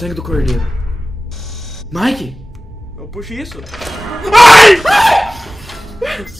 Sangue do cordeiro. Mike? Eu puxo isso. Ai!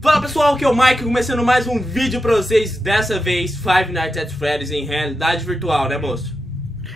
Fala pessoal, aqui é o Mike, começando mais um vídeo pra vocês, dessa vez Five Nights at Freddy's em realidade virtual, né moço?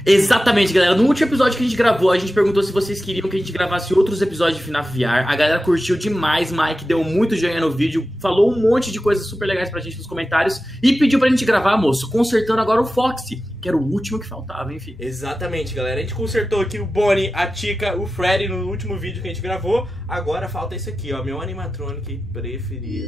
Exatamente, galera. No último episódio que a gente gravou, a gente perguntou se vocês queriam que a gente gravasse outros episódios de FNAF VR. A galera curtiu demais, Mike deu muito joinha no vídeo, falou um monte de coisas super legais pra gente nos comentários e pediu pra gente gravar, moço, consertando agora o Foxy, que era o último que faltava, enfim. Exatamente, galera. A gente consertou aqui o Bonnie, a Tika, o Freddy no último vídeo que a gente gravou. Agora falta esse aqui, ó, meu animatronic preferido.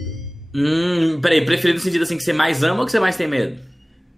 Hum, peraí, preferido no sentido assim que você mais ama ou que você mais tem medo?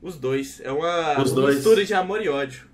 Os dois. É uma Os dois. mistura de amor e ódio.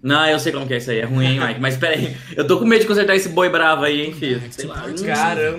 Não, eu sei como que é isso aí, é ruim, hein, Mike? Mas peraí, eu tô com medo de consertar esse boi bravo aí, hein, filho? Sei lá. Caramba,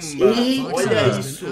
olha isso.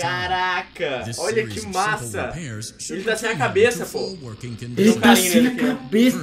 Caraca, olha que massa. Ele tá sem a cabeça, pô. Ele tá sem a cabeça.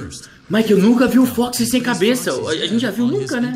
Mike, eu nunca vi o Foxy sem cabeça. A gente já viu nunca, né?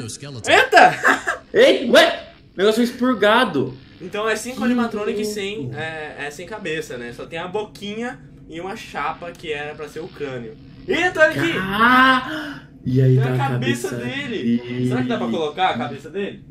Eita! Ei, ué! O negócio foi expurgado. Então é cinco animatronics sem, é, é sem cabeça, né? Só tem a boquinha e uma chapa que era pra ser o crânio. Eita, olha aqui! Ah! E aí tá a a cabeça dele. E- Será que dá pra colocar a cabeça dele?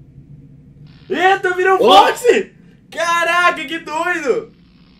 Eita, virou um Oh! Caraca, que doido!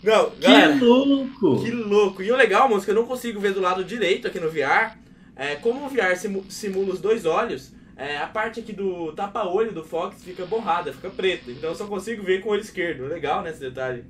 Não, galera, Que louco! que louco. E o legal, moço, que eu não consigo ver do lado direito aqui no VR. É, como o VR simu- simula os dois olhos, é, a parte aqui do tapa-olho do Fox fica borrada, fica preto. Então eu só consigo ver com o olho esquerdo. Legal, né, esse detalhe?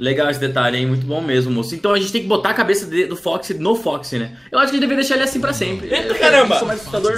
Legal esse detalhe, hein? Muito bom mesmo, moço. Então a gente tem que botar a cabeça de- do Foxy no Foxy, né? Eu acho que a gente deveria deixar ele assim pra sempre. Eita, caramba! isso é mais assustador.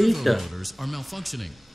Eita.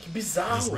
Que bizarro.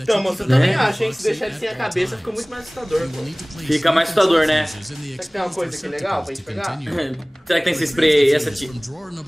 Então, moço, eu também acho, hein? Se deixar ele sem a cabeça, fica muito mais assustador. pô. Fica mais assustador, né? Será que tem uma coisa aqui legal pra gente pegar? Será que tem esse spray, essa tipo? tia?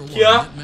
Aqui, ó.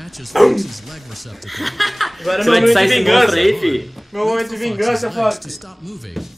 Agora Você vai momento atiçar de esse monstro aí, fi? Meu momento de vingança, Fox.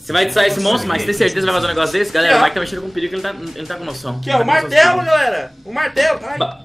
Você vai atiçar esse monstro, mas tem certeza que vai fazer um negócio desse? Galera, o. Mike tá mexendo com perigo que ele tá, ele não tá com noção. Aqui, ó, tá o noção martelo, galera. O martelo. Ai. Ba-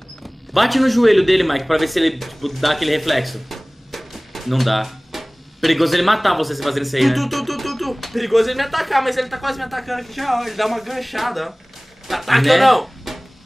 Bate no joelho dele, Mike, pra ver se ele tipo, dá aquele reflexo. Não dá. Perigoso ele matar você se fazendo isso aí, né? tu, tu, tu, tu. Perigoso ele me atacar, mas ele tá quase me atacando aqui já, ó. Ele dá uma ganchada, ó. Tá atacando, Né? não.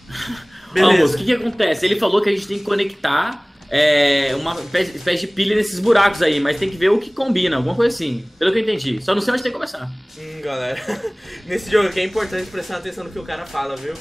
Vamos, o Beleza. que que acontece? Ele falou que a gente tem que conectar é, uma espécie de pilha nesses buracos aí, mas tem que ver o que combina, alguma coisa assim. Pelo que eu entendi. Só não sei onde tem que começar. Hum, galera. Nesse jogo aqui é importante prestar atenção no que o cara fala, viu?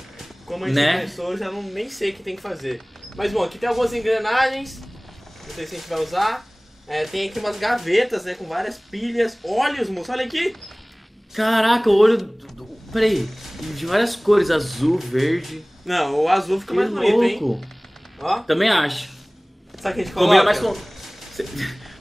Como a gente Né? começou, eu já não, nem sei o que tem que fazer. Mas bom, aqui tem algumas engrenagens. Não sei se a gente vai usar. É, tem aqui umas gavetas, né? Com várias pilhas. Olhos, moço, olha aqui. Caraca, o olho. do- do- Peraí. De várias cores, azul, verde. Não, o azul fica Que mais bonito, hein? louco. Ó, Também acho. o que a gente Combina coloca? mais com.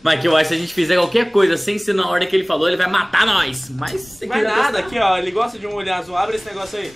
Mike, eu acho que se a gente fizer qualquer coisa sem ser na ordem que ele falou, ele vai matar nós. Mas Vai nada, testar? aqui ó, ele gosta de um olho azul. Abre esse negócio aí.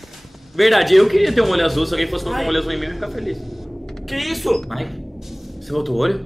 Verdade, eu queria ter um olho azul. Se alguém fosse colocar um olho azul em mim, eu ia ficar feliz. Que isso? Mike, você botou o olho?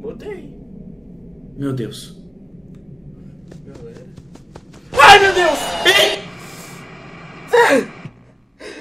Botei. Meu Deus. Galera. Ai, meu Deus!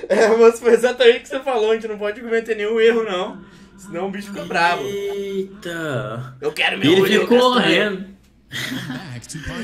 É, moço, foi exatamente o que você falou. A gente não pode cometer nenhum erro, não. Senão o bicho fica bravo. Eita. Eu quero meu ele olho ficou correndo.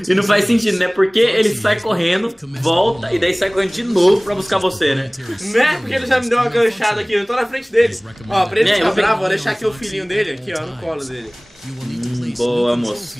E não faz sentido, né? Porque ele sai correndo, volta e daí sai correndo de novo pra buscar você, né? Né? Porque ele já me deu uma ganchada aqui. Eu tô na frente dele. Ó, pra ele É, ficar vou- bravo, vou deixar aqui o filhinho dele, aqui, ó, no colo dele. Hum, boa, moço.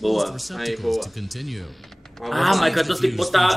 Boa. Aí, boa. Ah, Michael, então você tem que botar.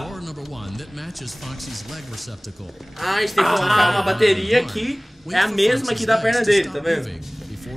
Ah, a gente tem que colocar uma bateria aqui. É a mesma aqui da perna dele, tá vendo?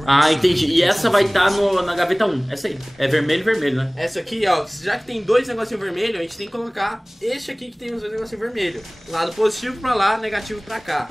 Ah, entendi. E essa vai estar na gaveta 1. Essa aí. É vermelho e vermelho, né? Essa aqui, ó, já que tem dois negocinhos vermelhos, a gente tem que colocar este aqui que tem os dois negocinhos vermelhos. Lado positivo pra lá, negativo pra cá.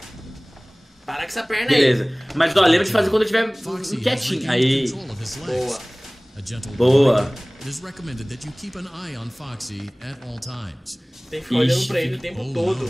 Para com essa perna aí. Beleza. Mas ó, lembra de fazer quando eu estiver quietinho. Aí. Boa. Boa. It is recommended that you keep an eye on Foxy at all times. Tem que ficar olhando Ixi. pra ele o tempo Oh, todo.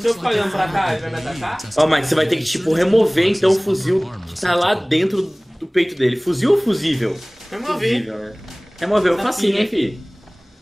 Se eu ficar olhando pra cá, ele vai me atacar? Ó, Mike, você vai ter que, tipo, remover então o fuzil que tá lá dentro do peito dele. Fuzil ou fusível? Removi. Fusível, né? Removeu. Essa Facinho, hein, fi?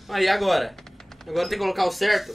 Aí, agora? Agora tem que colocar o certo?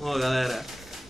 Ó, galera.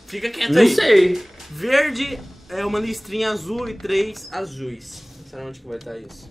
Fica quieto Não aí. sei. Verde é uma listrinha azul e três azuis. Será onde que vai estar isso?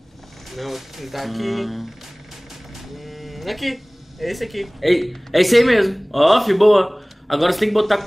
Não, não tá aqui. Hum. Hum, aqui. É esse aqui. É, é isso aí mesmo. Ó, fi, boa. Agora você tem que botar.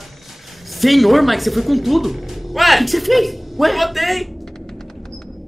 Senhor, Mike, você foi com tudo. O Ué! que que você fez? Eu Ué? botei!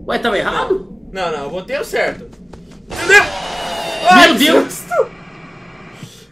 Ué, tava errado? Não, não, eu botei o certo. Entendeu? Meu Deus! susto!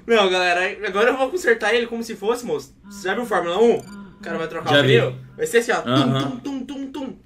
Não, galera, agora eu vou consertar ele como se fosse, moço. Você já viu Fórmula 1? O cara vai trocar Já o pneu? Vai ser assim, ó. Tum, tum, tum, tum, tum.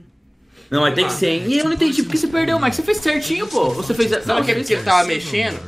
Não, mas tem que ser, hein? E eu não entendi por que você perdeu, Mike. Você fez certinho, pô. Você fez. Sabe Não, o que, você fez- ele tava mexendo?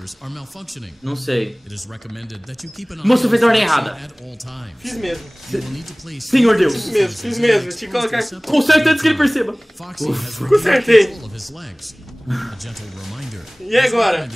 Não sei. Moço, eye fez a ordem errada. Fiz mesmo. Senhor Deus. Fiz mesmo, fiz mesmo. Tinha que colocar... Conserta antes que ele perceba. Foxy has Consertei. E agora?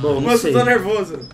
Bom, não Moço, sei. tô nervoso.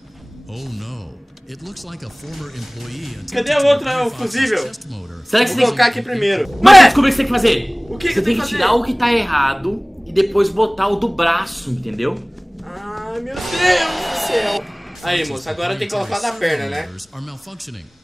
Oh no. It looks like a former employee attempted Cadê a outra, o Foxy's fusível? Será que Vou você tem colocar que. aqui primeiro. Mas Ué! descobri o que você tem que fazer. O que que você eu tem que que tirar o que tá errado e depois botar o do braço, entendeu? Ai, meu Deus do céu. Aí, moço, agora tem que colocar da perna, né?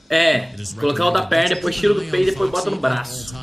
É, colocar o da perna, depois tira o do peito e depois bota no braço.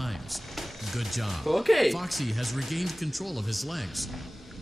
Coloquei. Foxy has regained control of his legs.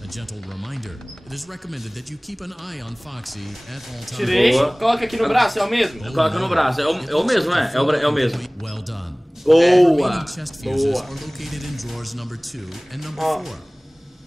A gentle reminder. It is recommended that you keep an eye on Foxy at all times. Tirei. Boa. Coloca aqui no braço, é o mesmo? Coloca no braço. É o, é o mesmo, né? É o, é o mesmo. Well done. Boa! Boa. are located in drawers number two and number Ó. four.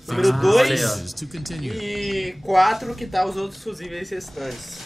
Número Ah, olha aí, 2 ó. Fuses to continue. e 4 que tá os outros fusíveis restantes.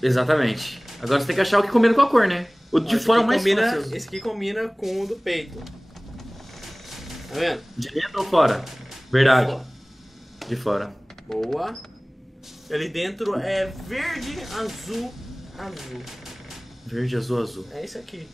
Exatamente. Agora você tem que achar o que combina com a cor, né? O de fora é o mais combina, fácil. Esse aqui combina com o do peito. Tá vendo? De dentro ou fora? Verdade. De fora. Boa. Ali dentro é verde, azul, azul. Verde, azul, azul. É isso aqui.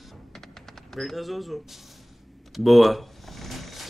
Verde, azul, azul. Boa.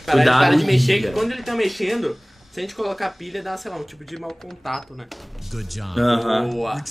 Para, Cuidado, para de mexer, que quando ele tá mexendo, se a gente colocar pilha, dá, sei lá, um tipo de mau contato, né? Good job. Boa.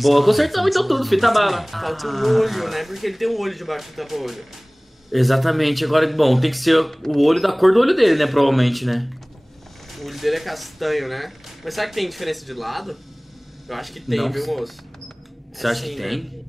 Boa, consertamos então tudo, fita bala. Falta um olho, né? Porque ele tem um olho debaixo do tapa-olho. Exatamente. Agora, bom, tem que ser o olho da cor do olho dele, né? Provavelmente, né? O olho dele é castanho, né? Mas será que tem diferença de lado? Eu acho que tem, Não. viu, moço? Você acha Assim, que né? tem?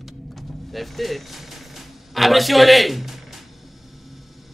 Deve ter. Eu Abre esse olho é aí! assim.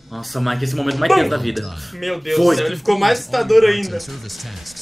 Nossa, Mike, esse momento mais tenso da vida. Meu Deus Foi. do céu, ele ficou mais assustador ainda.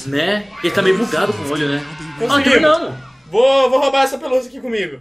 Né? Ele tá meio bugado com o olho, né? Ah, Conseguimos. terminamos. Vou, vou roubar essa pelúcia aqui comigo.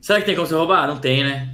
Será que tem como você roubar? Não tem, né?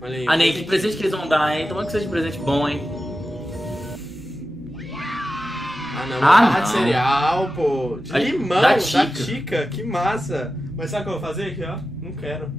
Olha aí. Ah, nem que presente que eles vão dar, hein? Tomara que seja um presente bom, hein? Ah, não, Ah, não. de cereal, pô. De limão, da da Tica. tica. Que massa. Mas sabe o que eu vou fazer aqui, ó? Não quero.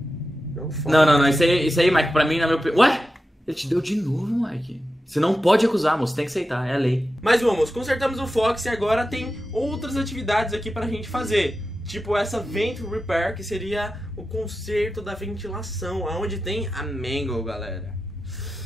Não, não, não. Isso aí, isso aí Mike, pra mim, na meu... Ué? Ele te deu de novo, Mike. Você não pode recusar, moço. Tem que aceitar. É a lei. Mas vamos, consertamos o Fox e agora tem outras atividades aqui pra gente fazer. Tipo essa Vent Repair, que seria o conserto da ventilação, aonde tem a Mangle, galera.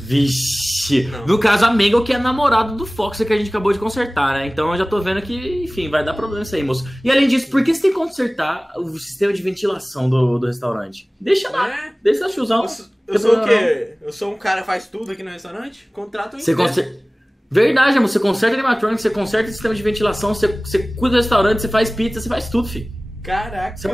Vixe. Não. No caso, a Mangle que é namorado do Fox que a gente acabou de consertar, né? Então eu já tô vendo que, enfim, vai dar problema isso aí, moço. E além disso, por que você tem que consertar o sistema de ventilação do, do restaurante? Deixa lá. É? Deixa a chuzão. Eu, sou- eu sou o quê? Eu sou um cara que faz tudo aqui no restaurante? Contrato um Você conserta. Verdade, amor. Você conserta animatronics, você conserta o sistema de ventilação, você, você cuida do restaurante, você faz pizza, você faz tudo, filho. Caraca. Você é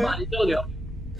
marido de aluguel.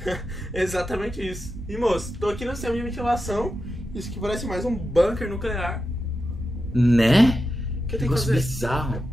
Exatamente isso. E moço, tô aqui no sistema de ventilação. Isso aqui parece mais um bunker nuclear. Né? O que eu tenho que fazer? bizarro.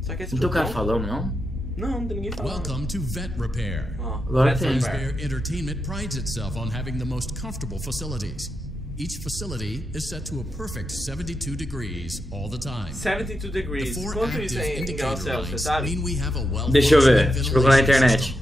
Será que é esse Não tem o cara falando, não? Não, não tem ninguém falando. Welcome to Vet Repair. Ó, Agora Vet tem. Repair. Entertainment prides itself on having the most comfortable facilities. Each facility is set to a perfect 72 degrees all the time. 72 The degrees. four Quanto isso é em graus Celsius, sabe? mean we have a well Deixa eu ver. Deixa eu procurar na internet.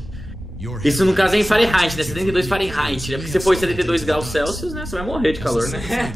Isso no caso é em Fahrenheit, né? 72 Fahrenheit, né? Porque se for 72 graus Celsius, né? Você vai morrer de calor, né?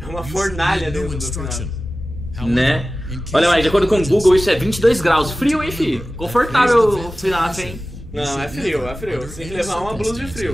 É uma fornalha dentro do final. Né? Olha lá, de acordo com o Google, isso é 22 graus. Frio, hein, filho? Confortável o FNAF, hein? Não, é frio, é frio. Você tem que levar uma blusa de frio.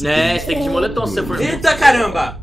Né? Você tem que ir de moletom se você for. Eita caramba!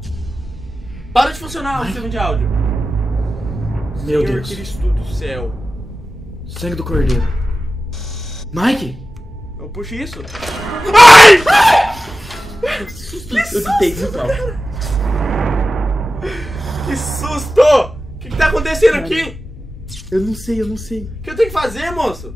Para de funcionar o sistema de áudio. Meu Senhor Deus. Cristo do céu. Sangue do cordeiro. Mike? Eu puxo isso? Eu tentei desigual. Que susto! O que, que tá acontecendo aqui? Eu não sei, eu não sei. O que eu tenho que fazer, moço?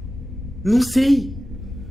Não sei.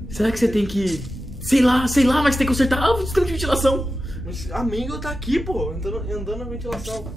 Será que você tem que. Sei lá, sei lá, mas você tem que consertar. Ah, o sistema de ventilação. Mas A Mango tá aqui, pô, andando, andando na ventilação.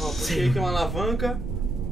Ó, puxei aqui uma alavanca.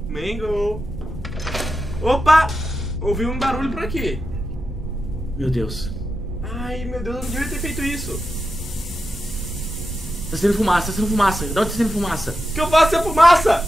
Mango. Opa! Ouvi um barulho por aqui. Meu Deus. Ai, meu Deus, eu não devia ter feito isso. Tá sendo fumaça, tá sendo fumaça. De onde tá sendo fumaça? O que eu faço é fumaça?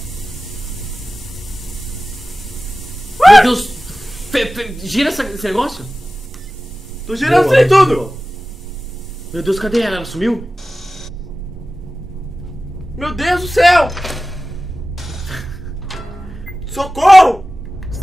Meu Deus! Fe- fe- gira essa- esse negócio? Tô girando Boa, sem tudo! Meu Deus, cadê ela? Ela sumiu? Meu Deus do céu! Socorro!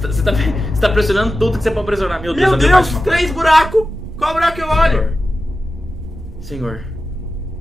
Você tá, você tá, você tá pressionando tudo que você pode pressionar. Meu Deus, Meu Deus, uma. três buracos! Qual buraco eu olho? Senhor.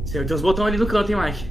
Senhor, tem uns botões ali no canto, hein, Mike?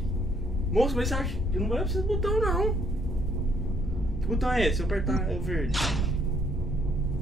Moço, mas você acha que não vai precisar de botão, não. Que botão é esse? Se eu apertar, é o verde.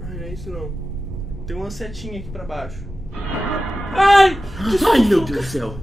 Ai, não é isso não. Tem uma setinha aqui pra baixo. Ai! Ai, meu Deus do céu.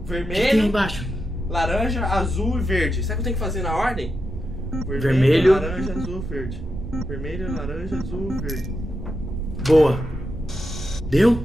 O que tem Vermelho, embaixo? laranja, azul e verde. Será que eu tenho que fazer na ordem? Vermelho. laranja, azul, verde. Vermelho, laranja, azul, verde. Boa. Deu?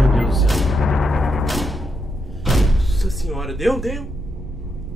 Meu Deus do céu. Nossa senhora, deu, deu.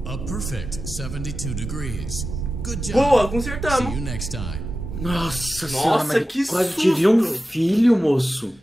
A perfect 72 degrees. Good job. Boa, See consertamos. you next time. Nossa, Nossa, senhora, que quase susto. tive um filho, moço.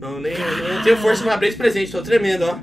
Não, nem, nem eu tenho força pra abrir esse presente, tô tremendo, ó.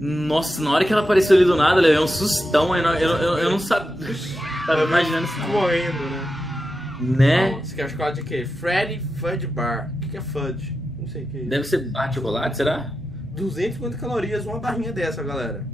Nossa, na hora que ela apareceu ali do nada, eu levei um sustão. Eu não, eu, eu, eu não sabia. Tava imaginando isso. não. Correndo, né? Né? Você quer chocolate de quê? Freddy Fudge Bar. O que é fudge? Não sei o que é. Deve ser bate chocolate, será? 250 calorias, uma barrinha dessa, galera.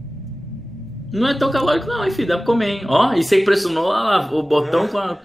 Não é tão calórico, não, hein, filho. Dá pra comer, hein? Ó, e você pressionou a- o botão com a,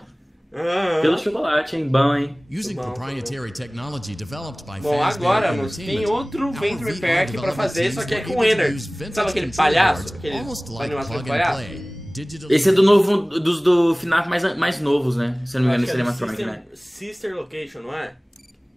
Pelo chocolate, hein? Bom, hein? Using Bom, proprietary technology developed by Bom, agora, moço, tem outro Repair aqui pra fazer, só que é com Ender. Sabe aquele palhaço? Aquele almost like animação de plug and palhaço? play, digital- Esse é do novo, dos do FNAF mais, mais novos, né? Se eu não me engano, esse é do animatronic, Sister, né? Sister Location, não é?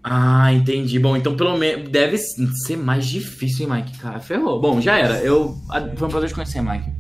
Ah, entendi. Bom, então pelo menos deve ser mais difícil, hein, Mike? Cara, ferrou. Bom, já era. Eu foi um prazer te conhecer, Mike.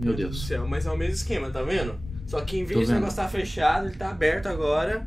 Meu do Deus. céu, mas é o mesmo esquema, tá vendo? Só que em vez de vendo. negócio estar fechado, ele tá aberto agora.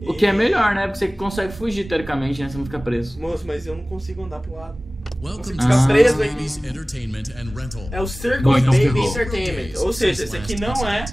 O E- que é melhor, né? Porque você consegue fugir teoricamente, né? Você não fica preso. Moço, mas eu não consigo andar pro lado. Welcome Você to fica Ah. preso Circus aqui. Babies Entertainment and Rental. É o Circus Bom, então Baby ferrou. Entertainment. Ou seja, esse aqui não é.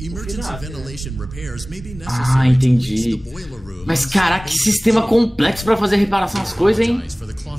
Emergency FNAF, ventilation repairs may be Ah, entendi. Mas caraca, que sistema complexo pra fazer reparação das coisas, hein?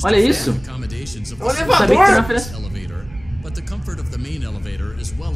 Olha isso. of É elevador!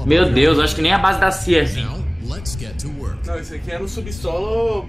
Meu. Deus, acho que nem a base da CIA. Now, let's get to work. Não, isso aqui é no subsolo.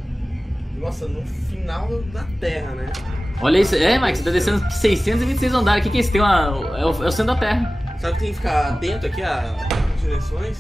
Nossa, no final da terra, né? Olha isso. É, Mike, você tá descendo 626 andares. O que, que é isso? Tem uma. É o, é o centro da Terra. Sabe que tem que ficar atento aqui às direções?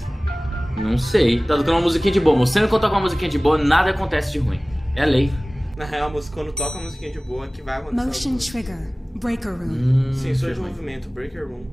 Não sei. Tá tocando uma musiquinha de boa. Mostrando que eu toco uma musiquinha de boa, nada acontece de ruim. É a lei. Na real, quando toca a musiquinha de boa, que vai acontecer. Motion trigger. Breaker room. Hum, Sensor de ferrou. movimento, breaker room.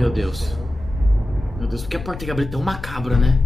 Meu Deus. Meu Deus, por que a porta que abriu tão macabra, né?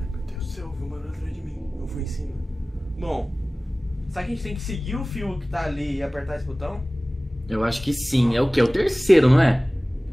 Ai, meu Deus do céu, viu barulho atrás de mim. Eu vou em cima. Bom, será que a gente tem que seguir o fio que tá ali e apertar esse botão? Eu acho que sim. É o quê? É o terceiro, não é?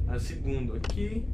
É o segundo. Aqui.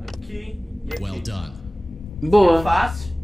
Aqui. E aqui. Well done. Boa. Fácil.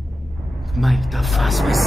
Mike, tá fácil, mas.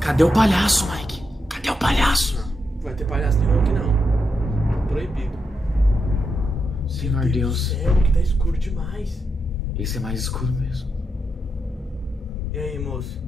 Cadê o palhaço, Mike? Cadê o palhaço? Não vai ter palhaço nenhum aqui não. Proibido. Senhor Meu Deus. do céu, que tá escuro demais. Esse é mais escuro mesmo. E aí, moço?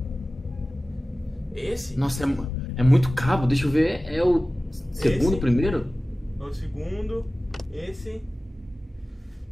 Esse? Nossa, é, é muito cabo. Deixa eu ver. É o segundo, Esse? primeiro? É o segundo. Esse.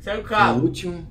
O É o cabo. último.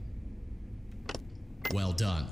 Well done.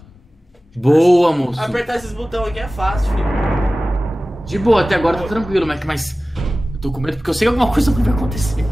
Boa, moço. Apertar esses botões aqui é fácil, filho. De boa, até agora tá tranquilo, Mike, mas. Eu tô com medo porque eu sei que alguma coisa vai acontecer.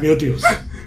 Meu Deus.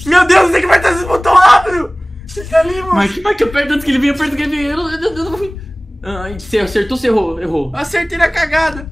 Meu Deus, tem que apertar esses botões rápido! Fica ali, moço. Mike, Mike, aperta antes que ele venha, aperta que ele venha. Eu não- eu não- eu Ai, você acertou, você errou, errou. Acertei na cagada.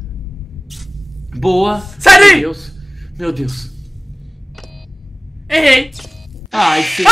Boa. Sai daí! Meu Deus. Meu Deus. Errei. Ai, sim.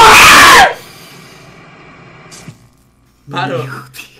Parou.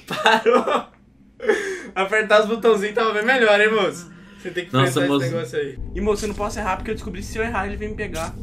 Parou. Apertar os botãozinhos tava bem melhor, hein, moço? Você tem que Nossa, enfrentar moço. esse negócio aí. E, moço, eu não posso errar porque eu descobri que se eu errar ele vem me pegar.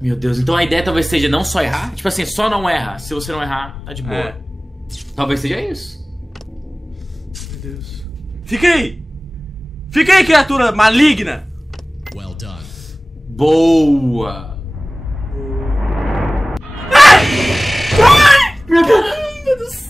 Meu Deus, então a ideia talvez seja não só errar. Tipo assim, só não erra. Se você não errar, tá de boa. É. Talvez seja isso. Meu Deus. Fica aí! Fica aí, criatura maligna! Well done. Boa. Meu Deus!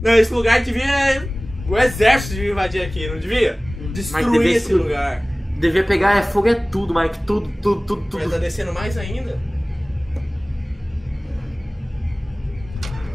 Não, esse lugar devia. O exército devia invadir aqui, não devia? Destruir devia esse lugar. Devia pegar é, fogo é tudo, Mike. Tudo, tudo, tudo, Mas tudo. tá descendo mais ainda.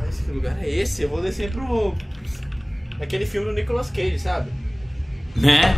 Mas que lugar é esse? Eu vou descer pro. Aquele filme do Nicolas Cage, sabe? Né?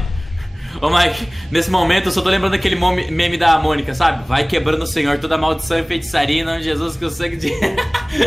Ô Mike, nesse momento eu só tô lembrando daquele mome- meme da Mônica, sabe? Vai quebrando o Senhor toda maldição e feitiçaria em nome de Jesus que eu sei que de.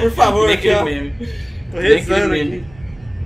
Por favor, aqui, aquele meme. Tô rezando aquele aqui.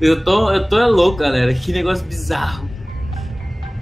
Eu tô, eu tô é louco, galera. Que negócio bizarro.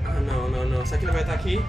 Ah, não, não, não. Será que ele vai estar aqui?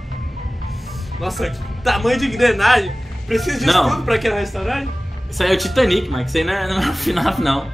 Nossa, que tamanho de engrenagem. Precisa disso Não. tudo pra aquele restaurante? Isso aí é o Titanic, Mike. Isso aí não é, não é o FNAF, não.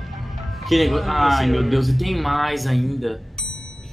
Que negócio. Ai, Ai, meu. Deus, e tem mais ainda.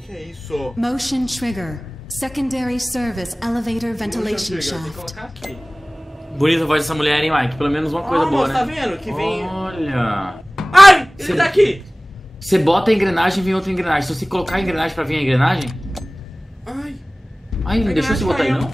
O que é isso? Motion trigger. Secondary service elevator ventilation Tem que shaft. colocar aqui. Bonita a voz dessa mulher, hein, Mike? Pelo menos uma coisa Ó, boa, moço, né? tá vendo? Que vem. Olha. Ai! Ele Você- tá aqui! Você bota a engrenagem e vem outra engrenagem. Se você colocar a engrenagem pra vir a engrenagem. Ai! Ai, não deixou você botar aí, caiu. não?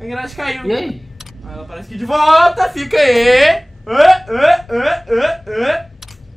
A engrenagem caiu. E aí? Aí ela aparece aqui de volta, fica aí!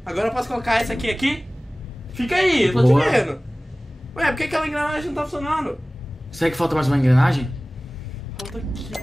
Agora eu posso colocar essa aqui aqui? Fica aí, eu tô Boa. te vendo. Ué, por que aquela engrenagem não tá funcionando? Será que falta mais uma engrenagem? Falta aqui.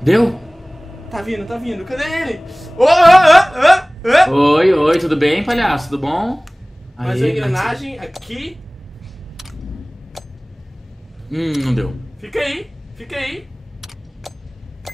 Deu? Tá vindo, tá vindo. Cadê ele? Ô, ô, ô, ô, ô. Oi, oi, tudo bem, palhaço? Tudo bom? Mais uma engrenagem aqui. Hum, não deu. Fica aí, fica aí.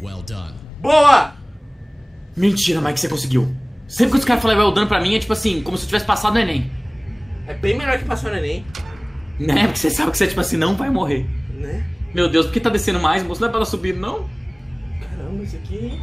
Well done. Boa! Mentira, Mike, você conseguiu. Sempre que os caras falam well done pra mim, é tipo assim, como se eu tivesse passado no Enem. É bem melhor que passar no Enem, Né? Porque você sabe que você, tipo assim, não vai morrer. né? Meu Deus, por que tá descendo mais, moço? Não é pra ela subir, não? Caramba, isso aqui.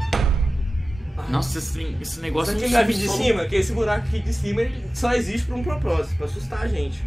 Nossa, esse, esse negócio... Não vai vir sobe de solo. cima? Que esse buraco aqui de cima ele só existe por um propósito, pra assustar a gente.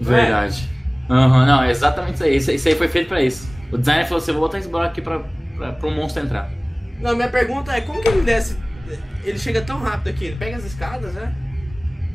Verdade. Aham, não, é exatamente isso aí. Isso, isso aí foi feito pra isso. O designer falou assim, eu vou botar esse buraco aqui pra, pra, pra um monstro entrar. Não, minha pergunta é como que ele desce? Ele chega tão rápido aqui, ele pega as escadas, né?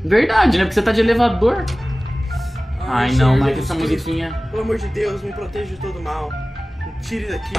Verdade, né? Porque você tá de elevador. Ai, não, Senhor Mike, Jesus essa musiquinha... Pelo amor de Deus, me proteja de todo mal. Me tire daqui.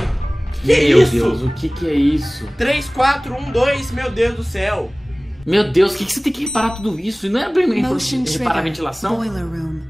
Que Meu isso? Deus, o que que é isso? 3, 4, 1, 2, meu Deus do céu. Meu Deus, o que, que você tem que reparar tudo isso? E não é bem Motion reparar a ventilação? Boiler room.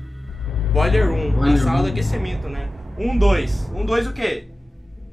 Boiler room, Boiler a sala room. do aquecimento, né? 1, 2. 1, 2 o quê?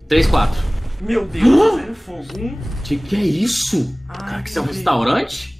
3, 4. Meu Deus, tá saindo fogo. 1. O que, que é isso? Ah, Cara, que isso é um restaurante?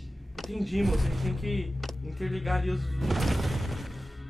Entendi, moço. A gente tem que interligar ali os.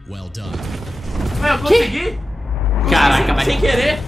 Well done. Ué, eu consegui? Caraca, sem, mas- sem querer.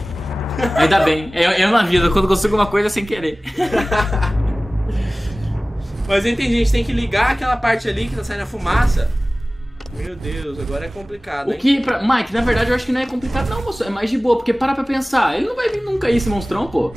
Ainda bem. Eu, eu na vida, quando consigo uma coisa sem querer. Mas eu entendi, a gente tem que ligar aquela parte ali que tá saindo a fumaça. Meu Deus, agora é complicado, O hein? que, pra... Mike, na verdade eu acho que não é complicado não, moço. É mais de boa, porque para pra pensar. Ele não vai vir nunca aí, esse monstrão, pô.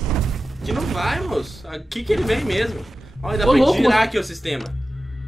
Que não vai, moço. Aqui que ele vem mesmo. Olha, dá Ô, pra louco, girar moço. aqui o sistema.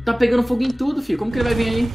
Tá pegando fogo em tudo, filho. Como que ele vai vir aí?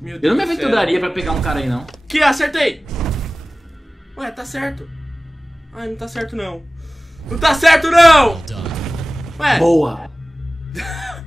Meu Eu não me aventuraria pra pegar um cara aí, não. Ó, acertei. Ué, tá certo. Ai, não tá certo não. Não tá certo não! Ué, Boa!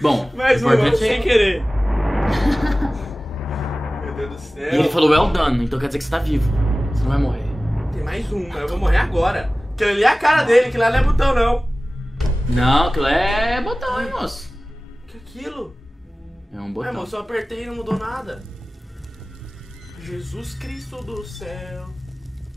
Bom, mais o uma, importante sem é... querer. Meu Deus do E céu. ele falou well done, então quer dizer que você tá vivo. Você não vai morrer. Tem mais um, mas eu vou morrer agora. Aquilo ali é a cara dele, aquilo lá não é botão não. Não, aquilo é botão, hein, moço. Que aquilo? É um Ué, botão. moço, eu apertei e não mudou nada. Jesus Cristo do céu.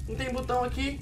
Não tem botão aqui?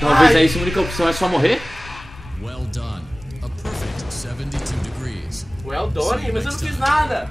Talvez Ai. aí a única opção é só morrer? Well done. A perfect 72 degrees. Well done, mas eu não fiz nada.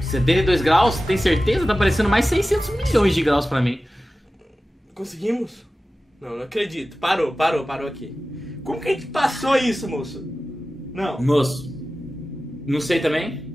72 graus? Tem certeza? Tá parecendo mais 600 milhões de graus pra mim. Conseguimos? Não, não acredito. Parou, parou, parou aqui. Como que a gente passou isso, moço? Não. Moço, não sei também.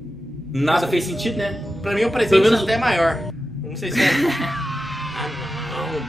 Nada fez sentido, né? Pra mim o presente menos- é até maior. Não sei se é.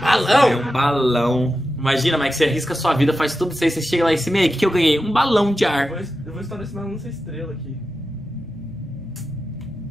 não. É Balão! um balão. Imagina, Mike, você arrisca a sua vida, faz tudo isso aí, você chega lá em cima e aí, o que, que eu ganhei? Um balão de Eu ar. vou, eu vou estourar esse balão nessa estrela aqui.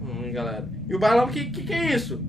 Hum, galera. E o balão, que, que que é isso?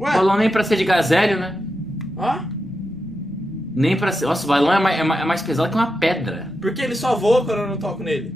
Ué? Balão nem pra ser de gazélio, né? Ó, Nem pra ser. Nossa, o balão é mais, é mais- é mais pesado que uma pedra. porque ele só voa quando eu não toco nele.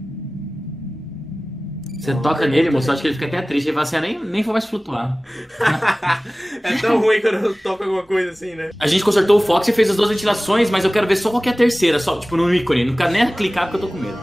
Você Não, toca nele, moço, acho que ele fica até triste. Ele fala assim, ah, nem, nem vou mais flutuar. é tão ruim quando eu toco alguma coisa assim, né? A gente consertou o Fox e fez as duas ventilações, mas eu quero ver só qual que é a terceira, só, tipo, no ícone. Não quero nem clicar porque eu tô com medo.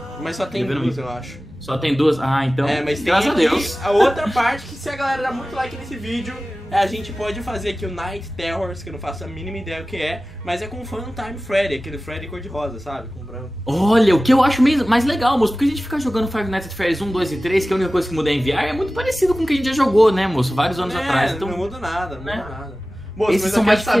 Mas só tem duas, eu acho. Só tem duas? Ah, então. é, mas tem graças a Deus. a outra parte que se a galera dá muito like nesse vídeo, a gente pode fazer aqui o Night Terrors, que eu não faço a mínima ideia o que é, mas é com Funtime Freddy, aquele Freddy cor-de-rosa, sabe? Com branco. Olha, o que eu acho mais legal, moço, porque a gente fica jogando Five Nights at Freddy's 1, 2 e 3, que a única coisa que muda é enviar, é muito parecido com o que a gente já jogou, né, moço? Vários anos É, atrás. Então, não muda nada, não muda né? nada. Moço, Esses mas são eu quero mais saber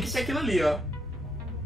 diferentes. que tem aquilo ali, ó.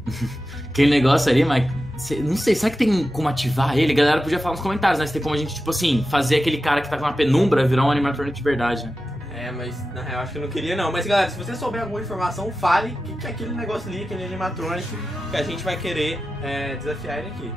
aquele negócio ali, mas. cê- Não sei, será que tem como ativar ele? Galera podia falar nos comentários, né? Se tem como a gente, tipo assim, fazer aquele cara que tá com uma penumbra virar um animatronic de verdade, né? É, mas na real acho que eu não queria não. Mas galera, se você souber alguma informação, fale o que, que é aquele negócio ali, aquele animatronic, que a gente vai querer é, desafiar ele aqui.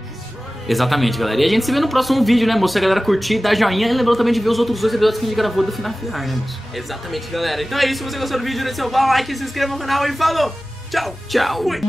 Exatamente, galera. E a gente se vê no próximo vídeo, né, moço? Se a galera curtir, dá joinha e lembrou também de ver os outros dois episódios que a gente gravou do Final Fiar, né, moço? Exatamente, galera. Então é isso. Se você gostou do vídeo, deixa seu bom like, se inscreva no canal e falou! Tchau! Tchau! Fui.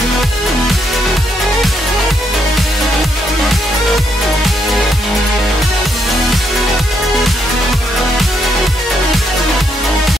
We'll